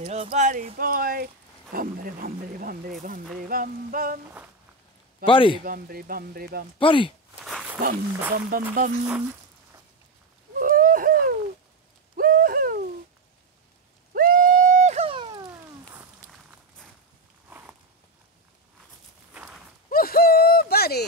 little buddy boy. Bum bitty bum bitty bum bum. Buddy. Bum bitty bum bitty bum. Buddy. Bum bum bum bum. Woohoo! Woohoo! Woohoo, buddy!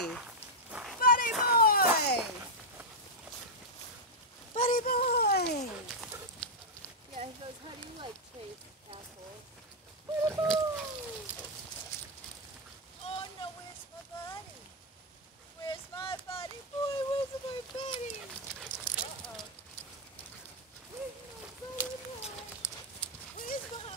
Buddy boy! Buddy boy! Yeah, he goes, how do you like chase?